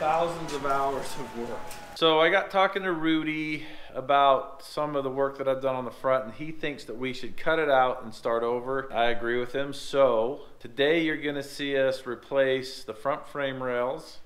thousands of hours of work. So I got talking to Rudy about some of the work that I've done on the front, and he thinks that we should cut it out and start over. I agree with him. So today you're going to see us replace the front frame rails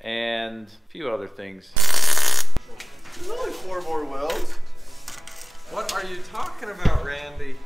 and a few other things. There's only four more welds. What are you talking about, Randy?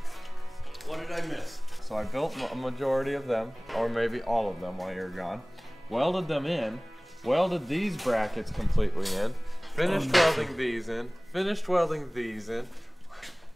What did I miss? So I built a majority of them, or maybe all of them while you're gone. Welded them in. Welded these brackets completely in. Finished oh, welding these in. Finished welding these in.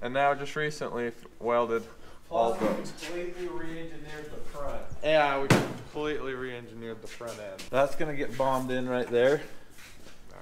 And now just recently f- welded all those. completely re-engineered the front. Yeah, we completely re-engineered the front end. That's going to get bombed in right there.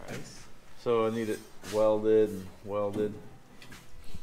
Nice. So I need it welded and welded.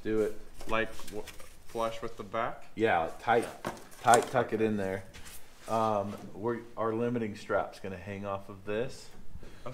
Do it. Like flush with the back. Yeah, tight, tight, tuck it in there. Um, we're, our limiting strap's gonna hang off of this.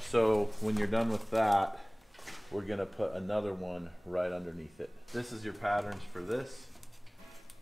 So when you're done with that, we're gonna put another one right underneath it. This is your patterns for this.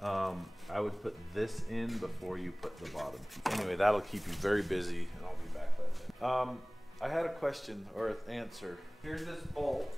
Um, I would put this in before you put the bottom. Anyway, that'll keep you very busy and I'll be back by then. Um, I had a question or an answer. Here's this bolt.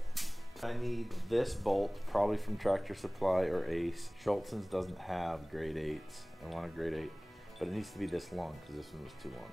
I need this bolt, probably from Tractor Supply or Ace. Schultz's doesn't have grade eights. I want a grade eight, but it needs to be this long because this one was too long.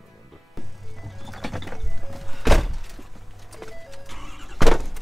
Remember?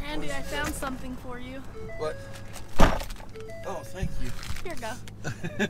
Andy, I found something for you. What? Oh, thank you. Here you go. I've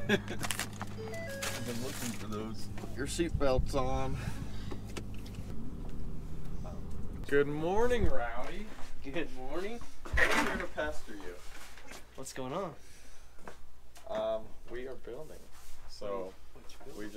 been looking for those. Your seatbelt's on. Good morning, Rowdy. Good morning. I'm here to pester you. What's going on? Um, we are building. So we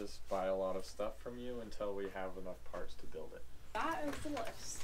just buy a lot of stuff from you until we have enough parts to build it. That is the list.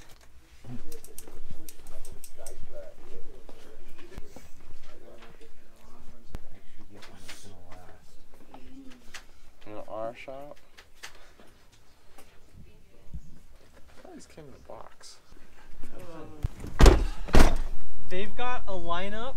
In our shop. These came in a box. They've got a lineup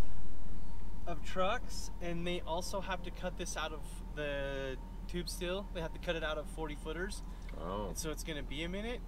of trucks, and they also have to cut this out of the tube steel. They have to cut it out of 40 footers, Oh. and so it's going to be a minute.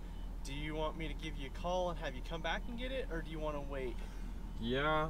Do you want me to give you a call and have you come back and get it, or do you want to wait? Yeah.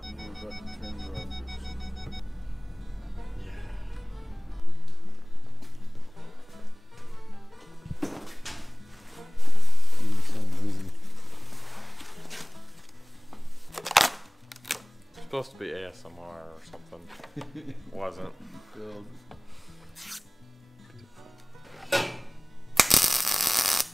Supposed to be ASMR or something. Wasn't. Could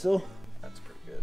so. That's pretty good.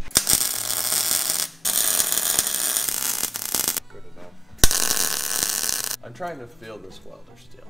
Good enough. I'm trying to feel this welder still.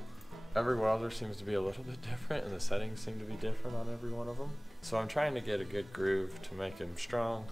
Every welder seems to be a little bit different, and the settings seem to be different on every one of them. So I'm trying to get a good groove to make him strong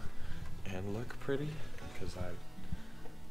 and look pretty, because I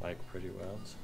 like pretty welds.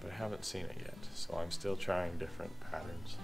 But I haven't seen it yet, so I'm still trying different patterns.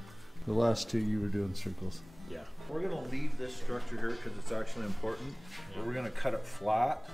The last two you were doing circles. Yeah. We're gonna leave this structure here because it's actually important. But we're gonna cut it flat,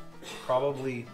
probably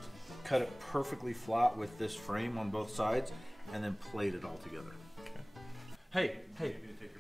cut it perfectly flat with this frame on both sides, and then plate it all together. Hey, hey,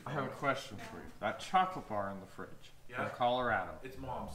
I have a question for you. That chocolate bar in the fridge Yeah? from Colorado. It's mom's.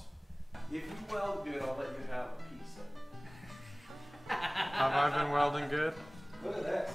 If you weld good, I'll let you have a piece of it. Have I been welding good? Look at this.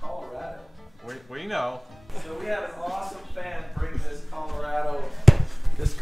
Colorado. We, we know. So we had an awesome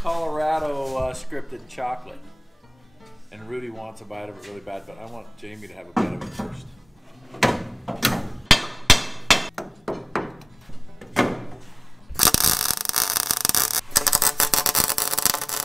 Colorado uh, scripted chocolate, and Rudy wants a bite of it really bad, but I want Jamie to have a bite of it first.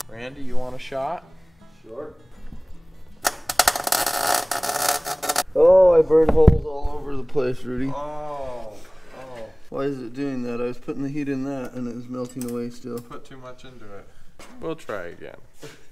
Randy, you want a shot? Sure. Oh, I burned holes all over the place, Rudy. Oh, oh. Why is it doing that? I was putting the heat in that and it was melting away still. Put too much into it. We'll try again.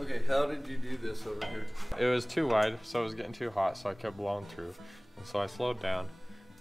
Okay, how did you do this over here? It was too wide, so it was getting too hot, so I kept blowing through. And so I slowed down,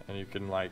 and you can like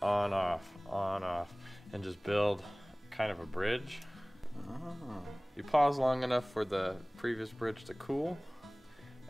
on, off, on, off, and just build kind of a bridge. Ah. You pause long enough for the previous bridge to cool,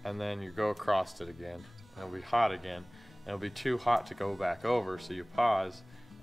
and then you go across it again. And it'll be hot again. And it'll be too hot to go back over, so you pause,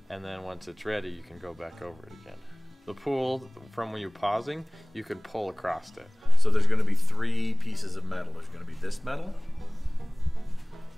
and then once it's ready, you can go back over it again. The pool, from when you're pausing, you can pull across it. So there's gonna be three pieces of metal. There's gonna be this metal,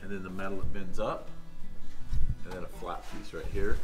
and then the metal that bends up, and then a flat piece right here.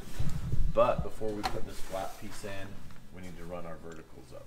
But before we put this flat piece in, we need to run our verticals up.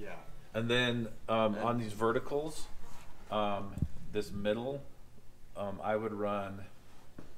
Yeah. And then um, on these verticals, um, this middle, um, I would run.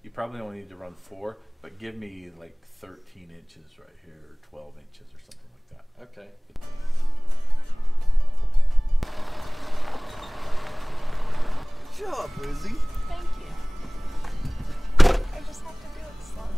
You probably only need to run four, but give me like 13 inches right here, or 12 inches, or something like that. Okay. Good job, Lizzie. Thank you. I just have to do it slowly.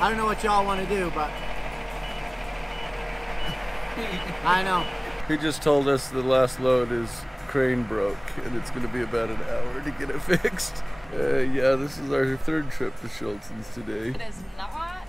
I don't know what y'all want to do, but I know. He just told us the last load is crane broke and it's going to be about an hour to get it fixed. Uh, yeah, this is our third trip to Schultz's today. It is not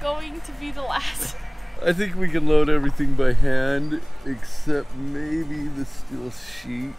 going to be the last. I think we can load everything by hand except maybe the steel sheet.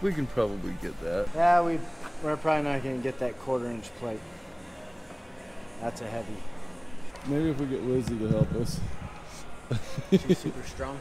We can probably get that. Yeah, we we're probably not gonna get that quarter inch plate. That's a heavy. Maybe if we get Lizzie to help us. She's super strong.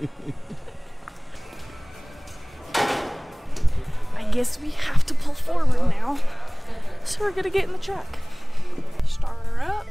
guess we have to pull forward now. So we're gonna get in the truck. Start her up.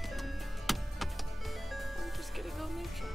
We're just gonna go neutral.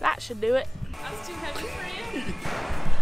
That should do it. That's too heavy for you.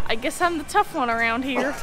I guess I'm the tough one around here.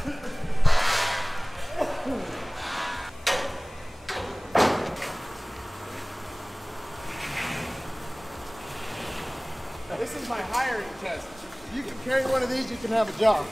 This is my hiring test. If you can carry one of these, you can have a job.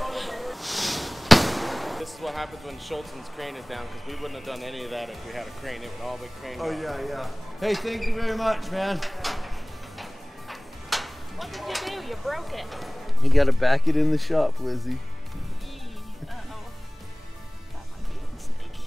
This is what happens when Schultz's crane is down because we wouldn't have done any of that if we had a crane. It would all be crane. Oh yeah, yeah. Hey, thank you very much, man. What did you do? You broke it. You got to back it in the shop, Lizzie. Uh oh. That might be a mistake.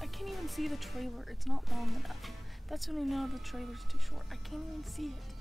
I can't even see the trailer. It's not long enough. That's when you know the trailer's too short. I can't even see it.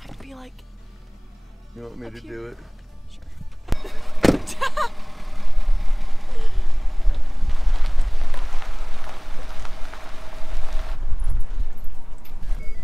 I have to be like, You want me to here. do it?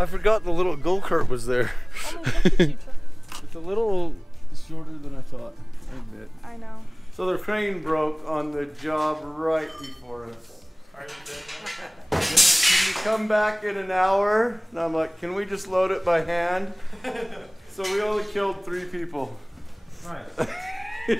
I forgot the little go kart was there. Only fifty-two trucks. It's a little shorter than I thought, I admit. I know. So the crane broke on the job right before us. Can you come back in an hour? And I'm like, can we just load it by hand? so we only killed three people. We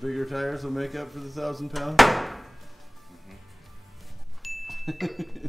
Bigger tires will make up for the thousand pounds. Mm-hmm.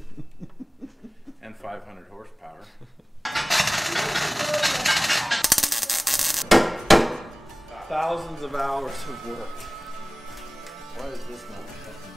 And 500 horsepower. Thousands of hours of work. Why is this not fucking?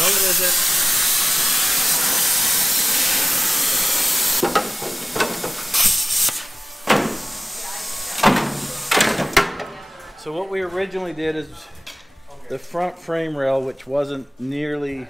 No, it isn't. So what we originally did is the front frame rail, which wasn't nearly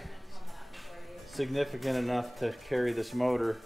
significant enough to carry this motor,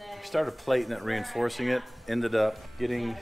we started plating it, reinforcing it, ended up getting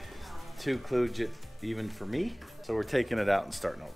too kludge even for me. So we're taking it out and starting over.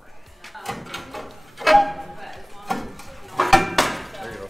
There you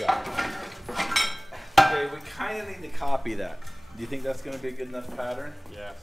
go. Okay, we kind of need to copy that. Do you think that's going to be a good enough pattern? Yes.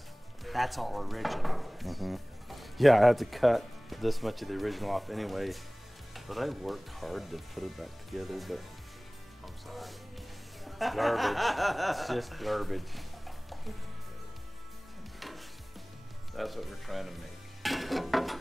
That's all original. Mm-hmm. Yeah, I had to cut this much of the original off anyway. But I worked hard to put it back together, but I'm sorry. garbage. it's just garbage. That's what we're trying to make.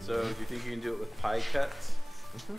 So, do you think you can do it with pie cuts? Mm-hmm.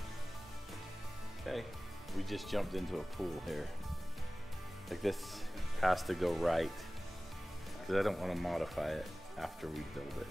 Okay. We just jumped into a pool here. Like this has to go right because I don't want to modify it after we build it.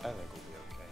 I think we'll be okay.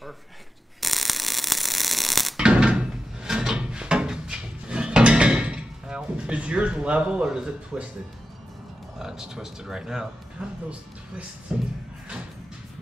Perfect. Now, is yours level or is it twisted? Uh, it's twisted right now. How did those twists?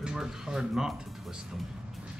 We worked hard not to twist them.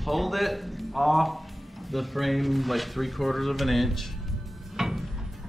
Hold it off the frame like three quarters of an inch.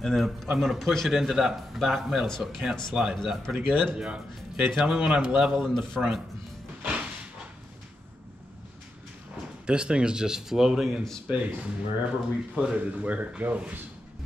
And then I'm gonna push it into that back metal so it can't slide. Is that pretty good? Yeah. Okay, tell me when I'm level in the front. This thing is just floating in space and wherever we put it is where it goes.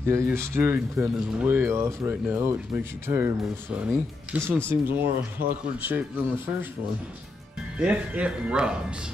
Yeah, your steering pin is way off right now, which makes your tire move funny. This one seems more awkward shaped than the first one. If it rubs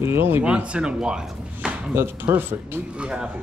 It'd only once in a while, be. That's perfect. completely happy.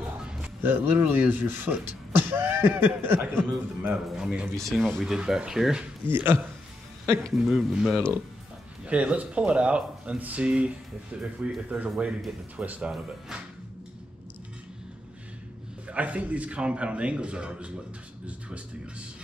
That literally is your foot. I can move the metal. I mean, have you seen what we did back here? Yeah. I can move the metal. Okay, let's pull it out and see if, there- if we if there's a way to get the twist out of it. I think these compound angles are is what is twisting us.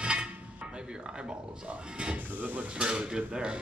Maybe your eyeball was off because it looks fairly good there.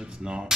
It's not.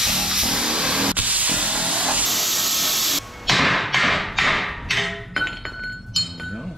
There.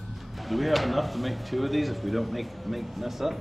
Do we have enough to make two of these if we don't make make mess up?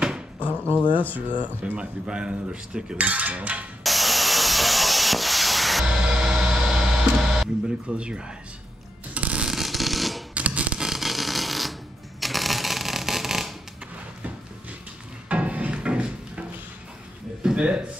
I don't know the answer to that. We might be buying another stick of this though. Everybody close your eyes. It fits.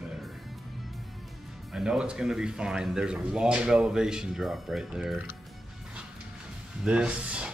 Better. I know it's gonna be fine. There's a lot of elevation drop right there. This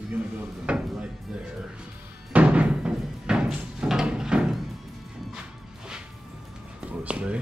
is gonna go to the right there. Stay?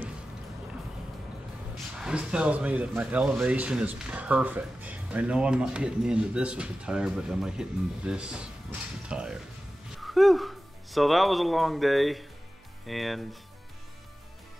This tells me that my elevation is perfect. I know I'm not hitting the end of this with the tire, but am I hitting this with the tire? Whew. So that was a long day and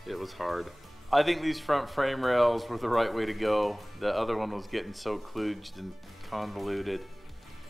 it was hard. I think these front frame rails were the right way to go. The other one was getting so kludged and convoluted.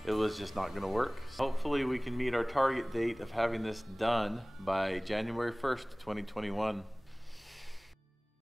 It was just not gonna work. Hopefully we can meet our target date of having this done by January 1st, 2021.